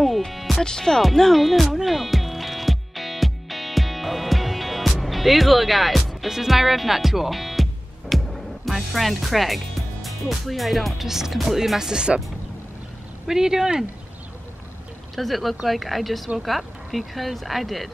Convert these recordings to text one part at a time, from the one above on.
Oh, I just fell. No, no, no. These little guys. This is my riv nut tool. My friend Craig. Hopefully I don't just completely mess this up. What are you doing? Does it look like I just woke up? Because I did.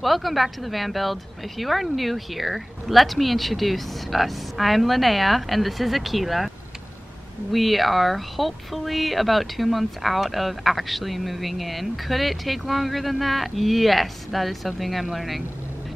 Welcome back to the van build. If you are new here, let me introduce us. I'm Linnea and this is Akela. We are hopefully about two months out of actually moving in. Could it take longer than that? Yes, that is something I'm learning.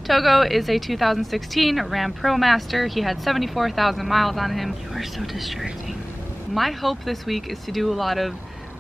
Togo is a 2016 Ram ProMaster. He had 74,000 miles on him. You are so distracting. My hope this week is to do a lot of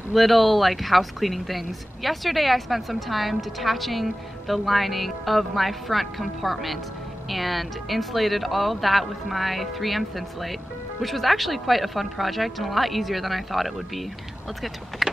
little like house cleaning things. Yesterday I spent some time detaching the lining of my front compartment and insulated all of that with my 3M Thinsulate, which was actually quite a fun project and a lot easier than I thought it would be. Let's get to work.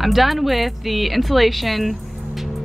I'm done with the insulation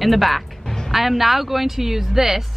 in the back. I am now going to use this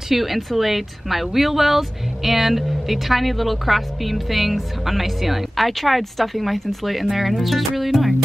to insulate my wheel wells and the tiny little crossbeam things on my ceiling. I tried stuffing my Thinsulate in there and it was just really annoying.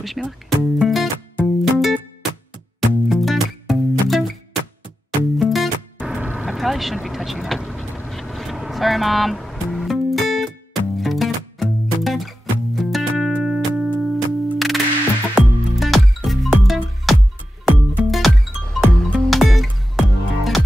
Wish me luck. Probably shouldn't be touching that. Sorry, Mom.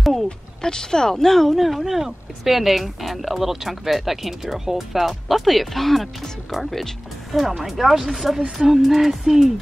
Oh, that just fell. No, no, no. Expanding and a little chunk of it that came through a hole fell. Luckily it fell on a piece of garbage. Oh my gosh, this stuff is so messy.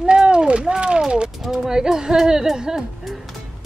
No, no. Oh my god.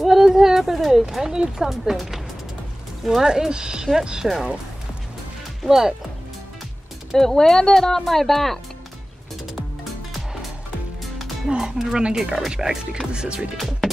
What is happening? I need something. What a shit show. Look. It landed on my back. I'm gonna run and get garbage bags because this is ridiculous.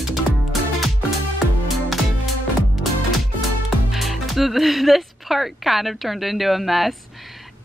So this part kind of turned into a mess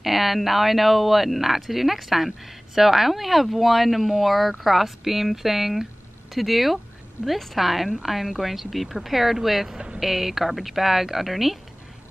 and now I know what not to do next time. So I only have one more crossbeam thing to do. This time I'm going to be prepared with a garbage bag underneath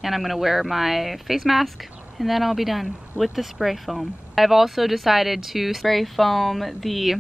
and I'm gonna wear my face mask and then I'll be done with the spray foam. I've also decided to spray foam the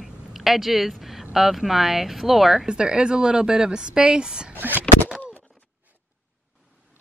edges of my floor because there is a little bit of a space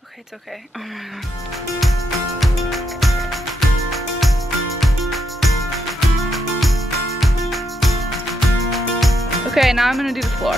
Okay, it's okay. Oh my god. Okay, now I'm gonna do the floor.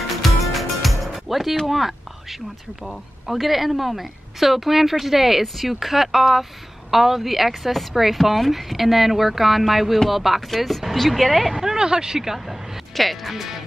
What do you want? Oh, she wants her ball. I'll get it in a moment. So plan for today is to cut off all of the excess spray foam and then work on my wheel well boxes. Did you get it? I don't know how she got that. Okay, time to clean.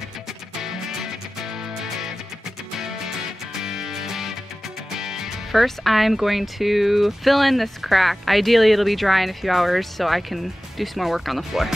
First, I'm going to fill in this crack. Ideally, it'll be dry in a few hours so I can do some more work on the floor.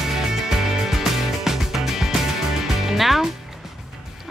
And now,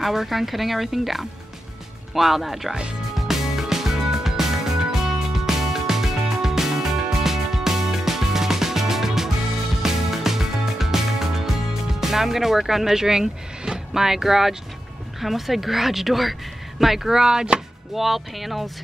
I work on cutting everything down while that dries. Now I'm gonna work on measuring my garage, I almost said garage door, my garage wall panels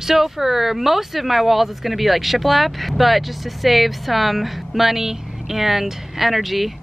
so for most of my walls, it's gonna be like shiplap, but just to save some money and energy,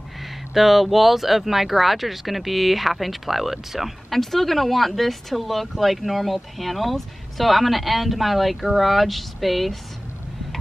the walls of my garage are just gonna be half inch plywood. So I'm still gonna want this to look like normal panels. So I'm gonna end my like garage space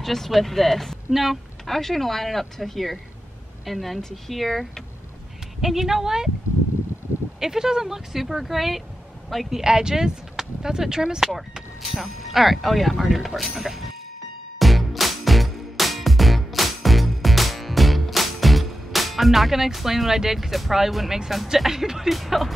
just with this. No, I'm actually gonna line it up to here and then to here. And you know what? If it doesn't look super great, like the edges, that's what trim is for. So, all right. Oh yeah, I'm already recording. Okay. I'm not gonna explain what I did because it probably wouldn't make sense to anybody else.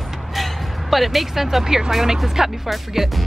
But it makes sense up here, so I gotta make this cut before I forget it.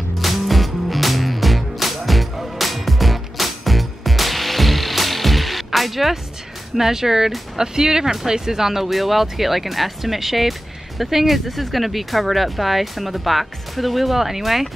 I just measured a few different places on the wheel well to get like an estimate shape. The thing is, this is gonna be covered up by some of the box for the wheel well anyway.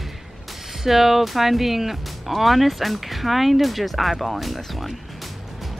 So if I'm being honest, I'm kind of just eyeballing this one.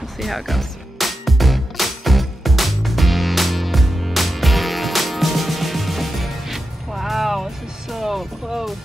We'll see how it goes. Close.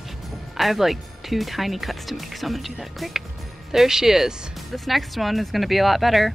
I have like two tiny cuts to make, so I'm gonna do that quick. There she is. This next one is gonna be a lot better.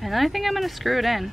And then I think I'm gonna screw it in.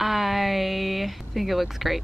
I think it looks great.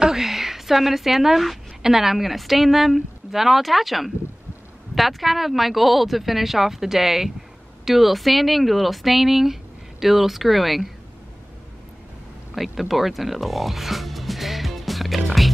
Okay, so I'm gonna sand them and then I'm gonna stain them, then I'll attach them. That's kind of my goal to finish off the day. Do a little sanding, do a little staining, do a little screwing. Like the boards into the walls. okay, bye.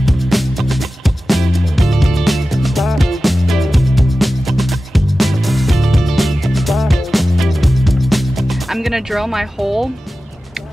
I'm gonna drill my hole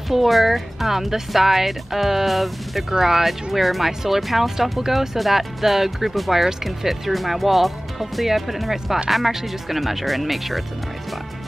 for um, the side of the garage where my solar panel stuff will go so that the group of wires can fit through my wall. Hopefully I put it in the right spot. I'm actually just gonna measure and make sure it's in the right spot.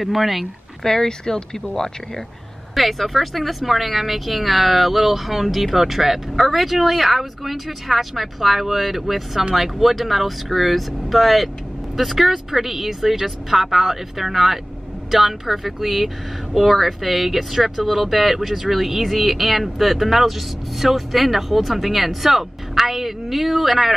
Good morning. Very skilled people watcher here. Okay, so first thing this morning, I'm making a little Home Depot trip. Originally, I was going to attach my plywood with some like wood to metal screws, but the screws pretty easily just pop out if they're not done perfectly or if they get stripped a little bit, which is really easy, and the, the metal's just so thin to hold something in. So I knew and I had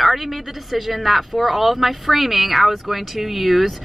already made the decision that for all of my framing, I was going to use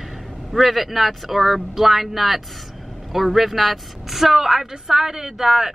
rivet nuts or blind nuts or riv nuts. So I've decided that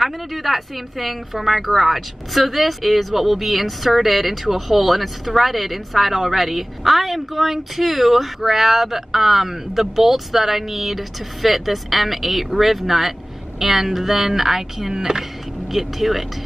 I'm gonna do that same thing for my garage. So this is what will be inserted into a hole and it's threaded inside already. I am going to grab um, the bolts that I need to fit this M8 riv nut and then I can get to it.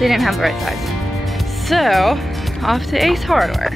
They didn't have the right size. So, off to Ace Hardware.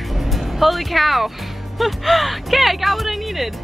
Holy cow. okay, I got what I needed.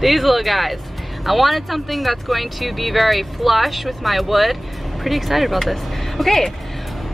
These little guys. I wanted something that's going to be very flush with my wood. Pretty excited about this. Okay,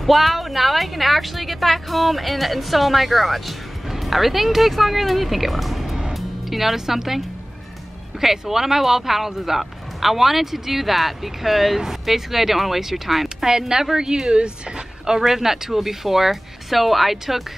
wow, now I can actually get back home and install my garage. Everything takes longer than you think it will. Do you notice something? Okay, so one of my wall panels is up. I wanted to do that because basically I didn't want to waste your time. I had never used a riv nut tool before, so I took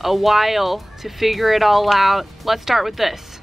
a while to figure it all out. Let's start with this.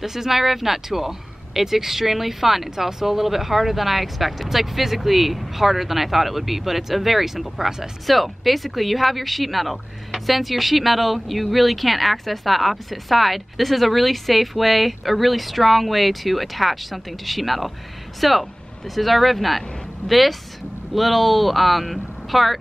This is my riv nut tool. It's extremely fun. It's also a little bit harder than I expected. It's like physically harder than I thought it would be, but it's a very simple process. So basically you have your sheet metal. Since your sheet metal, you really can't access that opposite side. This is a really safe way, a really strong way to attach something to sheet metal. So this is our riv nut. This little um, part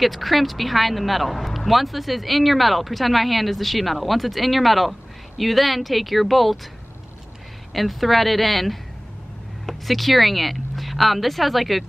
gets crimped behind the metal. Once this is in your metal, pretend my hand is the sheet metal. Once it's in your metal, you then take your bolt and thread it in, securing it. Um, this has like a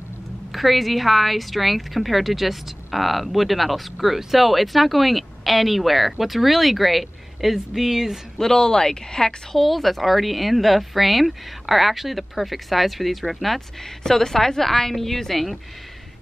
crazy high strength compared to just uh, wood to metal screws. So it's not going anywhere. What's really great is these little like hex holes that's already in the frame are actually the perfect size for these riv nuts. So the size that I'm using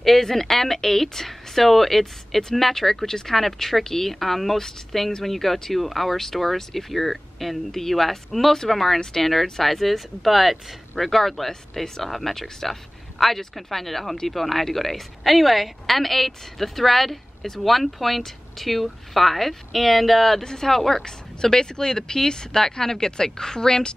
is an M8 so it's it's metric which is kind of tricky. Um, most things when you go to our stores if you're in the US most of them are in standard sizes but regardless they still have metric stuff. I just couldn't find it at Home Depot and I had to go to Ace. Anyway M8 the thread is 1.25 and uh, this is how it works. So basically the piece that kind of gets like crimped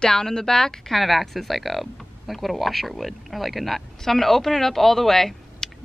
down in the back kind of acts as like a like what a washer would or like a nut. So I'm gonna open it up all the way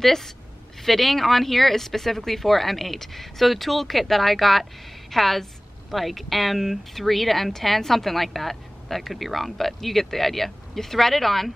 this fitting on here is specifically for M8. So the toolkit that I got has like M3 to M10, something like that. That could be wrong, but you get the idea. You thread it on,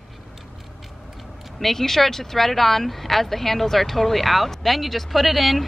making sure to thread it on as the handles are totally out. Then you just put it in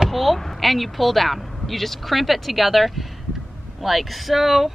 the hole and you pull down. You just crimp it together like so.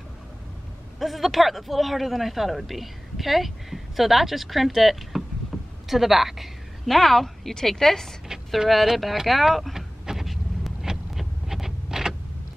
This is the part that's a little harder than I thought it would be, okay? So that just crimped it to the back. Now you take this, thread it back out.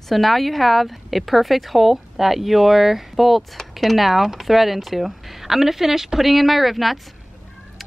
So now you have a perfect hole that your bolt can now thread into. I'm gonna finish putting in my riv nuts,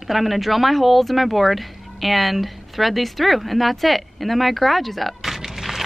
then I'm gonna drill my holes in my board and thread these through and that's it. And then my garage is up.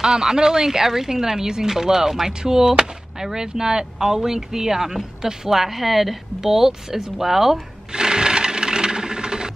Um, I'm gonna link everything that I'm using below. My tool, my riv nut. I'll link the, um, the flathead bolts as well.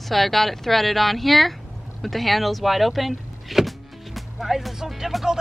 So I got it threaded on here with the handles wide open. Why is it so difficult?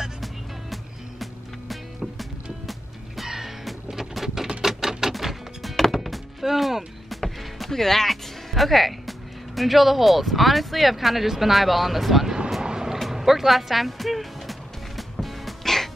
Boom. Look at that. Okay, I'm gonna drill the holes. Honestly, I've kind of just been eyeballing this one. Worked last time.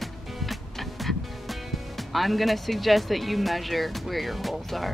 I'm gonna suggest that you measure where your holes are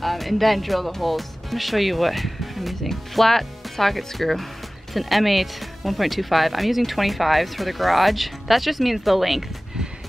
um, and then drill the holes. I'm gonna show you what I'm using. Flat socket screw. It's an M8 1.25. I'm using 25s for the garage. That just means the length.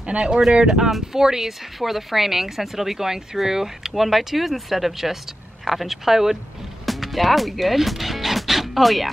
And I ordered um, 40s for the framing since it'll be going through one by twos instead of just half inch plywood. Yeah, we good? Oh yeah.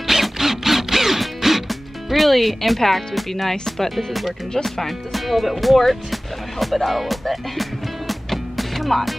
Really, impact would be nice, but this is working just fine. This is a little bit warped, so I'm gonna help it out a little bit. Come on,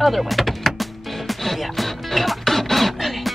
other way. Yeah, come on, okay.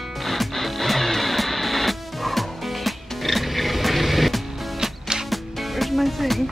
My thing?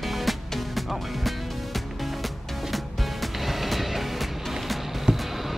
Oh my god.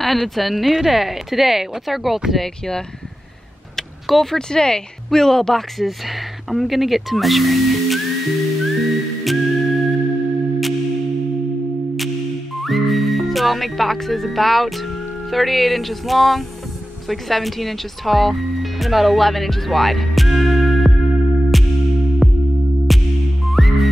And it's a new day. Today, what's our goal today, Keela? Goal for today, wheel well boxes. I'm gonna get to measuring. So I'll make boxes about 38 inches long, it's like 17 inches tall, and about 11 inches wide.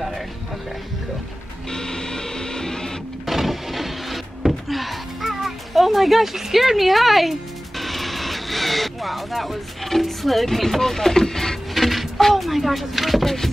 Better. Okay, cool. Oh my gosh, you scared me, hi! Wow, that was slightly painful, but oh my gosh, that's perfect.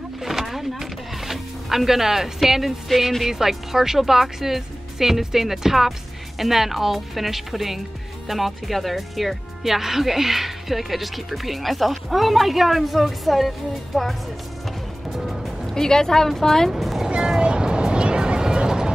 Not bad, not bad. I'm gonna sand and stain these like partial boxes, sand and stain the tops, and then I'll finish putting them all together here. Yeah, okay. I feel like I just keep repeating myself. Oh my god, I'm so excited for these boxes. Are you guys having fun?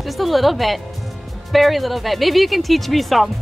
Just a little bit. Very little bit. Maybe you can teach me some.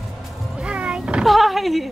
Hi. Bye.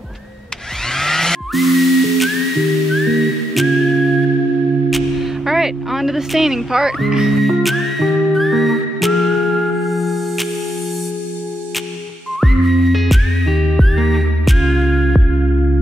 All right, on to the staining part.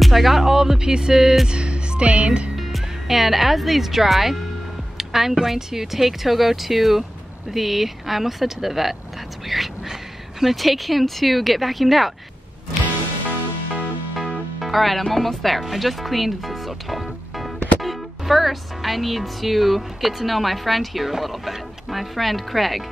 So I got all of the pieces stained and as these dry, I'm going to take Togo to the, I almost said to the vet, that's weird. I'm gonna take him to get vacuumed out. All right, I'm almost there. I just cleaned, this is so tall. First, I need to get to know my friend here a little bit. My friend Craig.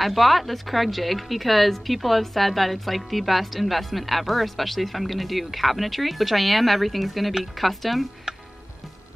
I bought this Kreg jig because people have said that it's like the best investment ever, especially if I'm gonna do cabinetry, which I am. Everything's gonna be custom,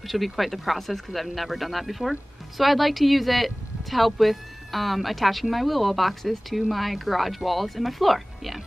which will be quite the process because I've never done that before. So I'd like to use it to help with um, attaching my wheel wall boxes to my garage walls and my floor. Yeah.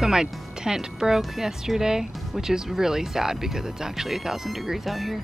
so my tent broke yesterday, which is really sad because it's actually a thousand degrees out here.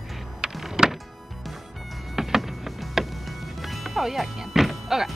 Oh yeah, I can. Okay.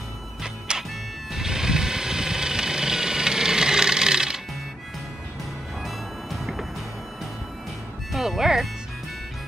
It worked.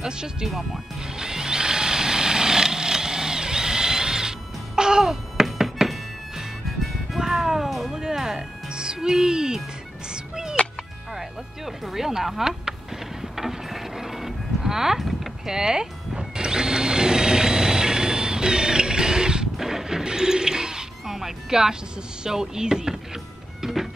Let's just do one more. Oh! Wow, look at that. Sweet. Sweet. All right, let's do it for real now, huh? Huh? Okay. Oh my gosh, this is so easy.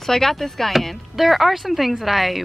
So I got this guy in. There are some things that I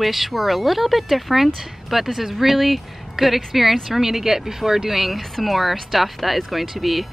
wish were a little bit different, but this is really good experience for me to get before doing some more stuff that is going to be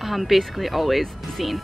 um, basically always seen.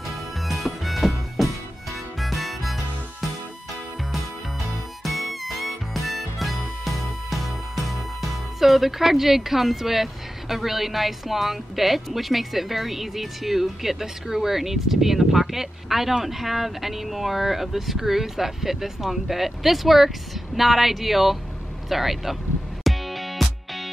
So the Kreg jig comes with a really nice long bit, which makes it very easy to get the screw where it needs to be in the pocket. I don't have any more of the screws that fit this long bit. This works, not ideal. It's all right though.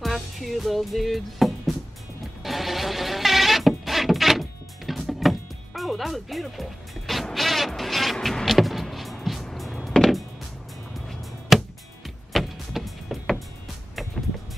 Last few little dudes. Oh, that was beautiful.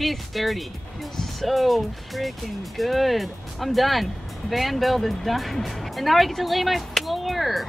He's sturdy. Feels so freaking good. I'm done. Van build is done. And now I get to lay my floor.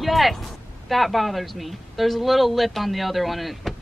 Yes, that bothers me. There's a little lip on the other one and it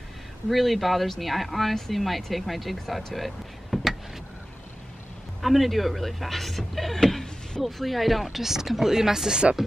really bothers me. I honestly might take my jigsaw to it. I'm gonna do it really fast. Hopefully I don't just completely mess this up.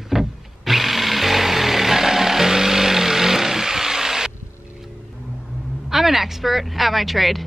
I'm an expert at my trade.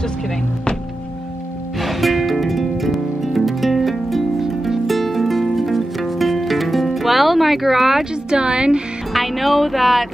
Just kidding. Well, my garage is done. I know that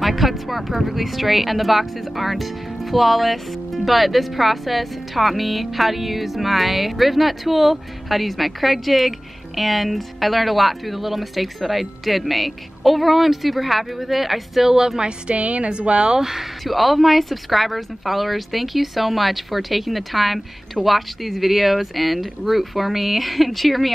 my cuts weren't perfectly straight and the boxes aren't flawless, but this process taught me how to use my riv nut tool, how to use my Kreg jig, and I learned a lot through the little mistakes that I did make. Overall, I'm super happy with it. I still love my stain as well. To all of my subscribers and followers, thank you so much for taking the time to watch these videos and root for me and cheer me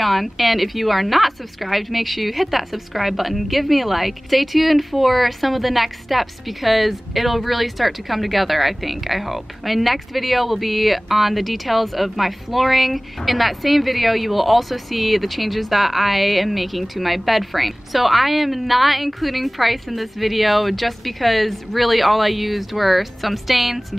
on. And if you are not subscribed, make sure you hit that subscribe button, give me a like. Stay tuned for some of the next steps because it'll really start to come together, I think, I hope. My next video will be on the details of my flooring. In that same video, you will also see the changes changes that I am making to my bed frame. So I am not including price in this video just because really all I used were some stain, some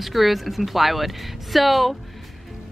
screws, and some plywood. So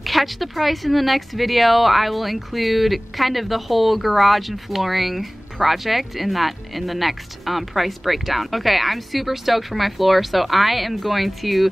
catch the price in the next video. I will include kind of the whole garage and flooring project in that in the next um, price breakdown. Okay, I'm super stoked for my floor, so I am going to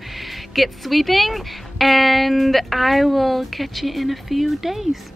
get sweeping and I will catch you in a few days.